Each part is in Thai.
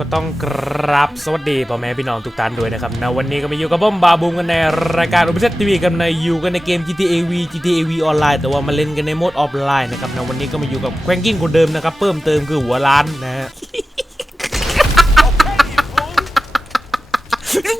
ก็ต้องกราบสวัสดีพ่อแม่พี่น้องทุกท่านด้วยนะครับนะวันนี้ก็มาอยู่กับผมบาบูมกันในรายการอุปเซตทีวีกันในอยู่กันในเกม GTA V GTA V ออนไลน์แต่ว่ามาเล่นกันในโหมดออฟไลน์นะครับนะวันนี้ก็มาอยู่กับแควงกิ้งคนเดิมนะครับเพิ่มเติมคือหัวล้านนะฮะ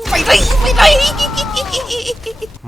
ไปเลยไปเลย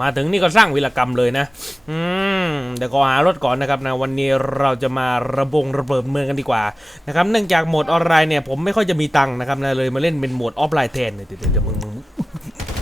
มาถึงนี่ก็สร้างวิรกรรมเลยนะ อืมเดี๋ยวก็หารถก่อนนะครับนะวันนี้เราจะมาระบงระเบิดเมืองกันดีกว่านะครับเนื่องจากโหมดออนไลน์เนี่ยผมไม่ค่อยจะมีตังค์นะครับนะเลยมาเล่นเป็นโหมดออฟไลน์แทนเดี๋ยวเดี๋ยวเดี๋ยวมึงมึง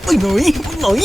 ไปหน่อยไปหน่อย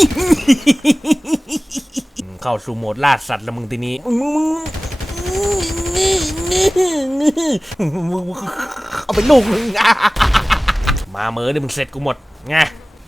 เข้าสู่โหมดล่าสัตว์ล้วมึงทีนี้มึงมึงมึงเอาไปลูกมึงมาเมือเดี๋ยวมึงเสร็จกูหมดไง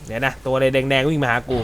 เดี๋ยนะตัวอะไรแดงๆวิ่งมาหากู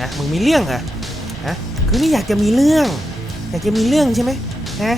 นะมึงมีเรื่องเหรอะฮะคือนี่อยากจะมีเรื่อง อยากจะมีเรื่องใช่ไหมฮะ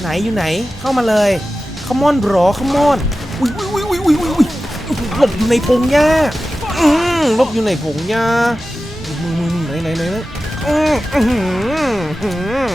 ไหนอยู่ไหนเข้ามาเลยขมอนรอขมอนอุ้ยอุ้ยอุ้ยอุ้ยอุ้ยอุ้ยหลบอยู่ในพงหญ้าอืมหลบอยู่ในพงหญ้ามึงมึงมึงไหนไหนไหนไหนอืมอื้อหืออื้อหือ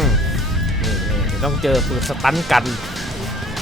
นี่นี่เดี๋ยวต้องเจอปืนสตันกัน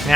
ไง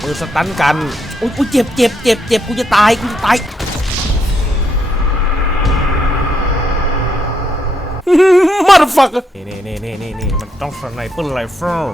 ปืนสตันกันอุ้ยอุ้ยเจ็บเจ็บเจ็บเจ็บกูจะตายกูจะตาย มาดฟักนี่นี่นี่นี่นี่นี่มันต้องสไนเปอร์ไรเฟิล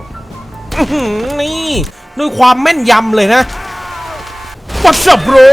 อื้อหือนี่ด้วยความแม่นยำเลยนะ What's up bro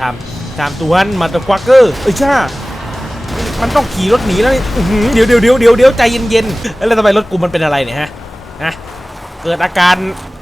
ทำทำตัวนั้นมาตะควักเกอร์เอ้ยช่ามันต้องขี่รถหนีแล้วนี่อื้อหือเดี๋ยวเดี๋ยวเดี๋ยวเดี๋ยวเดี๋ยวใจเย็นๆแล้วทำไมรถกูมันเป็นอะไรเนี่ยฮะฮะเกิดอาการ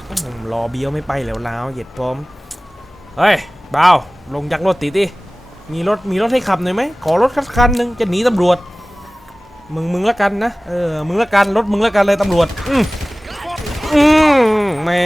อื้อหือรอเบี้ยวไม่ไปแล้วล้าวเหยียดพร้อม เฮ้ยเบาลงจากรถติดิมีรถมีรถให้ขับหน่อยไหมขอรถคันหนึ่งจะหนีตำรวจ มึงมึงละกันนะเออมึงละกันรถมึงละกันเลยตำรวจ อืมอืมแม่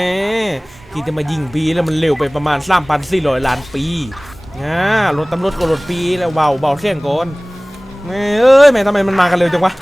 ที่จะมายิงปีแล้วมันเร็วไปประมาณสามพันสี่ร้อยล้านปีอ่ารถตำรวจก็รถปีแล้วเบาเบาเสี่ยงก่อนแม่เอ้ยแม่ทำไมมันมากันเร็วจังวะ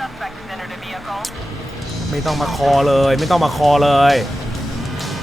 ไม่ต้องมาคอเลย ไม่ต้องมาคอเลย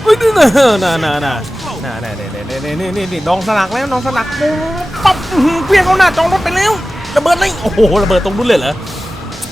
เฮ้ยนี่น่ะน่ะ น่ะน่ะน่ะน่ะนี่นี่นี่นี่นี่นี่ดองสลักแล้วดองสลักปุ๊บปั๊บอื้อหือเพี้ยงเขาหน้าจองรถไปแล้วระเบิดเลยโอ้โหระเบิดตรงนู้นเลยเหรอ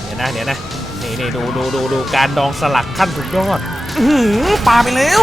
เดี๋ยวนะเดี๋ยวนะนี่นี่ดูดูดูดูการดองสลักขั้นสุดยอดหือปาไปแล้ว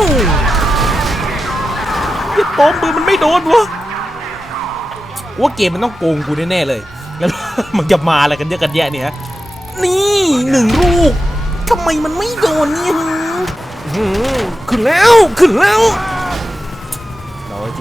ยึดโป้มปืนมันไม่โดนวะว่าเกมมันต้องโกงกูแน่ๆเลยแล้วมันจะมาอะไรกันเยอะกันแยะเนี่ย นี่หนึ่งลูกทำไมมันไม่โดนเนี่ยหือขึ้นแล้วขึ้นแล้ว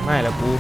ไม่แล้วกู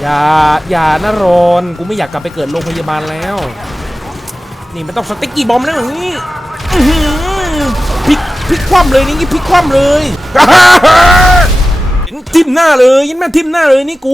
อย่า อย่านะรอน กูไม่อยากกลับไปเกิดโรงพยาบาลแล้ว นี่มันต้องสติ๊กกี้บอมแล้วอย่างนี้พลิกพลิกคว่ำเลยนี่พลิกคว่ำเลย ทิมหน้าเลยยันแม่ทิมหน้าเลยนี่กู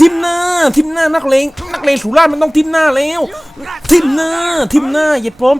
ทิมหน้าทิมหน้านักเลงนักเลงสุราษฎร์มันต้องทิมหน้าแล้วทิมหน้าทิมหน้าเหยียดพร้อม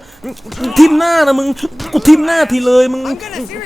ทิมหน้านะมึงกูทิมหน้าทีเลยมึง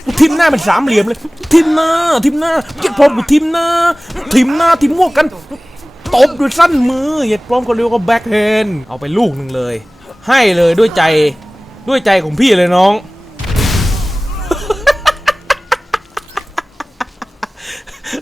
กูทิมหน้าเป็นสามเหลี่ยมเลย ทิมหน้าทิมหน้าเหยียดพร้อมกูทิมหน้า ทิมหน้าทิมงวกกันตบด้วยสั้นมือเหยียดพร้อมก็เรียกว่าแบ็คแฮนด์เอาไปลูกหนึ่งเลย ให้เลยด้วยใจด้วยใจของพี่เลยน้อง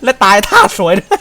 และตายท่าสวยด้วย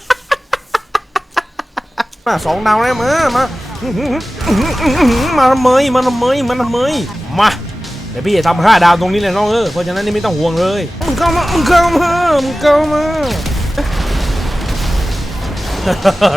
มาสองดาวแล้วมามาอื้อหืออื้อหืออื้อหือมาทำไมมาทำไมมาทำไมมาเดี๋ยวพี่จะทำห้าดาวตรงนี้เลยน้องเออเพราะฉะนั้นนี่ไม่ต้องห่วงเลยมึงเข้ามามึงเข้ามามึงเข้ามา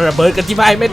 ระเบิดกันที่ไฟเม็ด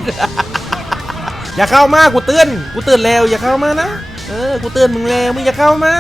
อย่าเข้ามากูเตือนกูเตือนแล้วอย่าเข้ามานะเออกูเตือนมึงแล้วมึงอย่าเข้ามา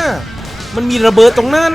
มันมีระเบิดตรงนั้น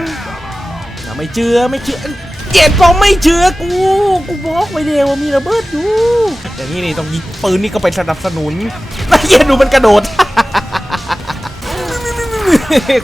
อย่าไม่เชื่อไม่เชื่อ เจ็ดพอไม่เชื่อกู กูบอกไว้เดียวว่ามีระเบิดอยู่อย่างนี้นี่ต้องยิงปืนนี่ก็ไปสนับสนุนแล้วเหี้ย็นดูมันกระโดด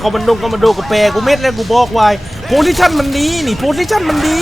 คอมมานโดคอมมานโดกับแปรกูเม็ดแล้วกูบอกไว้โพซิชันมันดีนี่โพซิชันมันดี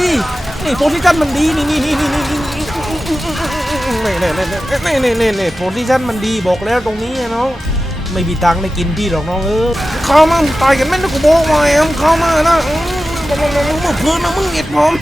นี่โพซิชันมันดีนี่นี่นี่นี่นี่นี่นี่นี่นี่นี่นี่โพซิชันมันดีบอกแล้วตรงนี้น้องไม่มีตังค์ได้กินพี่หรอกน้องเออเข้ามาตายกันแม่นนะกูบอกไว้เข้ามานะ มึงมึงเพื่อนนะมึงเงียบพร้อม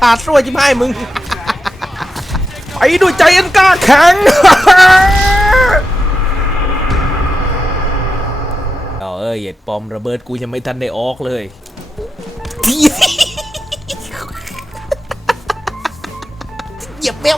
ถาดสวจิ๋มให้มึงไปด้วยใจอันกล้าแข็งเอาเอ้ยเหยียดปอมระเบิดกูยังไม่ทันได้ออกเลยเหยียบแมว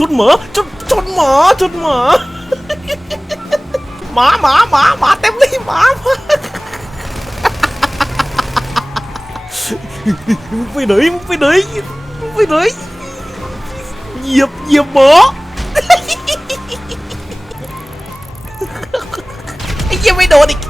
ชนหมาชนชนหมาชนหมาหมาหมาหมาหมาเต็มเลยหมาหมามึงไปไหนมึงไปไหนมึงไปไหนเหยียบเหยียบหมาไอ้เหี้ยังไม่โดนอีก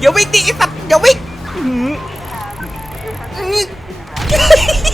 อย่าวิ่งดิไอ้สัตว์อย่าวิ่งอื้อหือ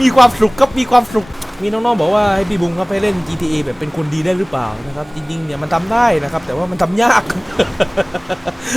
มีความสุขครับมีความสุขมีน้องๆบอกว่าให้พี่บุ้งครับไปเล่น GTA แบบเป็นคนดีได้หรือเปล่านะครับจริงๆเนี่ยมันทำได้นะครับ แต่ว่ามันทำยาก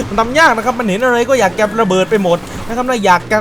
มันทำยากนะครับ มันเห็นอะไรก็อยากแกระเบิดไปหมดนะครับนะอยากจะ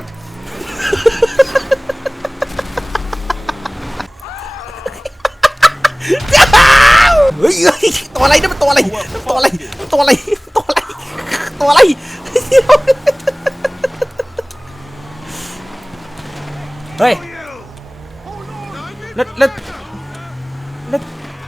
เฮ้ยเฮ้ยตัวอะไรนี่มันตัวอะไรตัวอะไรตัวอะไรตัวอะไรตัวอะไรเฮ้ย แล้วแล้วแล้ว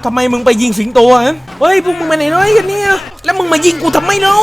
ทำไมมึงไปยิงสิงโตฮะเฮ้ยพวกมึงมาไหนน้อยกันเนี่ย แล้วมึงมายิงกูทำไมเล่า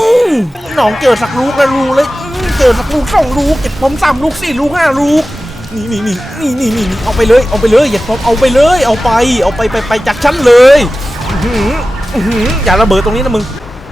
หนองเจอสักลูกละลูกเลยอื้อเจอสักลูกสองลูกเก็บผมสามลูกสี่ลูกห้าลูกนี่นี่นี่นี่นี่นี่นี่เอาไปเลยเอาไปเลยอย่าผมเอาไปเลย เอาไปเอาไปไปไปจากฉันเลยอื้อหืออื้อหืออย่าระเบิดตรงนี้นะมึง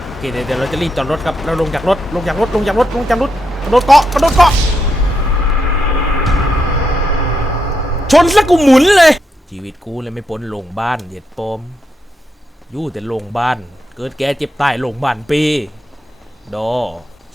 โอเคเดี๋ยวเดี๋ยวเราจะรีบจอดรถครับเราลงจากรถลงจากรถลงจากรถลงจากรถกระโดดเกาะกระโดดเกาะชนซะกูหมุนเลย ชีวิตกูเลยไม่พ้นลงบ้านเหยียดปมอยู่แต่ลงบ้าน เกิดแกเจ็บตายลงบ้านปี ดอ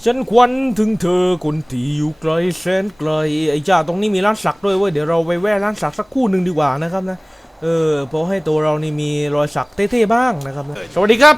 ฉันควันถึงเธอคนที่อยู่ไกลแสนไกล ไอ้จ้าตรงนี้มีร้านสักด้วยเว้ย เดี๋ยวเราไปแวะร้านสักสักครู่หนึ่งดีกว่านะครับนะ เออเพราะให้ตัวเรานี่มีรอยสักเท่ๆบ้างนะครับนะสวัสดีครับ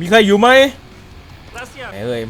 มีใครอยู่ไหมแหมเอ้ย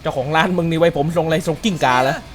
เจ้าของร้านมึงนี่ไว้ผมทรงอะไรทรงกิ้งกาแล้วอืม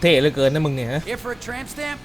เท่เหลือเกินนะมึงเนี่ยฮะ Here for a tramp stamp?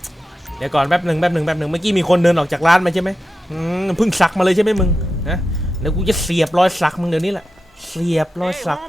เดี๋ยวก่อนแป๊บหนึ่งแป๊บหนึ่งแป๊บหนึ่งเมื่อกี้มีคนเดินออกจากร้านมาใช่ไหมอืมเพิ่งสักมาเลยใช่ไหมมึงนะเดี๋ยวกูจะเสียบรอยสักมึงเดี๋ยวนี้แหละเสียบรอยสัก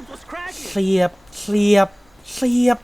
เสียบเสียบเสียบ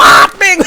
ปาดเม่ง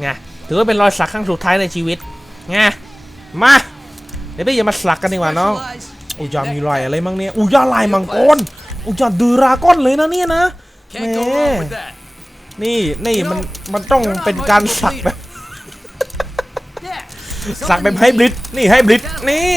ไงถือว่าเป็นรอยสักครั้งสุดท้ายในชีวิตไงมาเดี๋ยวไปอย่ามาสักกันดีกว่าน้อง Specialize? อุยยามีลายอะไรมั้งเนี่ยอุยยาลายมังกร อุยยาดือราก้อนเลยนะเนี่ยนะ Can't go wrong with that. นี่นี่มันมันต้องเป็นการสักแบบ Yeah. สักแบบไฮบริดนี่ไฮบริดนี่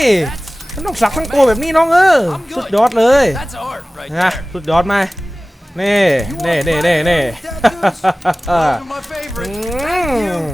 มันต้องสักทั้งตัวแบบนี้น้องเออสุดยอดเลย That's art right นะ there. สุดยอดไหมนี่นี่นี่นี่นี่ Tattoos? Those are my อื favorite. ม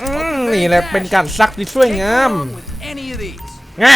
อืมนี่แหละเป็นการสักที่สวย Can't งาม go wrong with any of these. ไง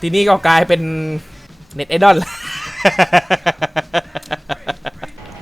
ทีนี้ก็กลายเป็นเน็ตไอดอล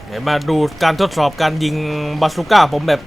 เดี๋ยวมาดูการทดสอบการยิงบาซูก้าผมแบบ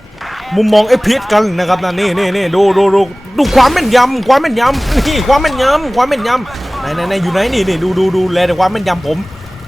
มุมมองเอพีกันนะครับนะนี่นี่นี่ดูดูดูดูความแม่นยำความแม่นยำนี่ความแม่นยำความแม่นยำไหนไหนไหนอยู่ไหนนี่นี่ดูดูดูแลแต่ความแม่นยำผม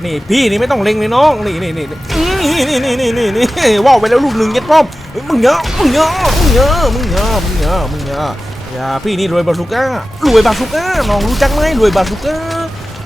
นี่พี่นี่ไม่ต้องเล็งเลยน้องนี่นี่นี่นี่นี่นี่นี่นี่นี่ว่าวไปแล้วลูกหนึ่งยัดป้อมมึงเยอะมึงเยอะมึงเยอะมึงเยอะมึงเยอะมึงเยอะอย่าพี่นี่รวยบาซูก้ารวยบาซูก้าน้องรู้จักไหมรวยบาซูก้า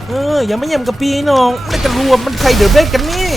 เอออย่ามาเยี่ยมกับพี่น้องไม่จะรวมมันใครเดือดเด็ดกันนี่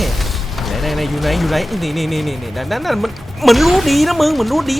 ไหนไหนไหนอยู่ไหนอยู่ไหนนี่นี่นี่นี่นี่นั่นนั่นนั่นมันเหมือนรู้ดีนะมึงเหมือนรู้ดี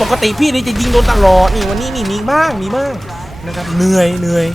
ปกติพี่นี่จะยิงโดนตลอดนี่วันนี้นี่มีบ้างมีบ้างนะครับเหนื่อยเหนื่อย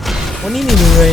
วันนี้นี่เหนื่อย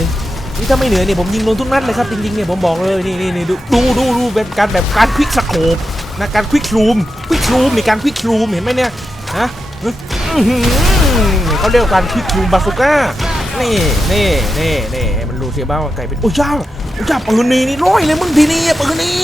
นี่ถ้าไม่เหนื่อยเนี่ยผมยิงโดนทุกนัดเลยครับจริงๆเนี่ยผมบอกเลยนี่นี่นี่ดูดูดูดูเป็นการแบบการควิกสโคปนะการควิกซูมควิกซูมมีการควิกซูมเห็นไหมเนี่ยฮะเขาเรียกว่าการควิกซูมบาซูก้า นี่นี่นี่นี่ให้มันรู้เสียบ้างว่าไก่เป็นโอ้ยย่าโอ้ยย่าปืนนี่นี่ร้อยเลยมึงทีนี้ปืนนี่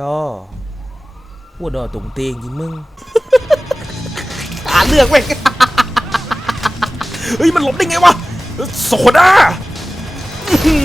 ดอหัวดอตุงเตงยิงมึงหาเลือกเว้ยเฮ้ยมันหลบได้ไงวะโซดาอื้อหื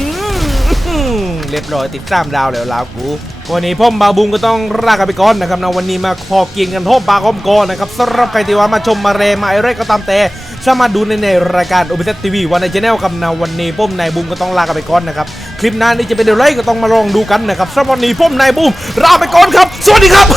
อเรียบร้อยติดตามดาวแล้วลาวกู วันนี้พ่อมบาบุงก็ต้องลากันไปก่อนนะครับนะวันนี้มาพอเกียงกันท่อมปาคอมกอนนะครับสำหรับใครที่ว่ามาชมมาเรมาอเรก็ตามแต่สามารถดูในในรายการโอเปเซทีวีวันในชแนลกับนาวันนี้พ่มนายบุมก็ต้องลากันไปก่อนนะครับคลิปหน้านี้จะเป็นเดี๋ยวไรก็ต้องมาลองดูกันนะครับสำหรับวันนี้พ่มนายบุมลาไปก่อนครับ สวัสดีครับ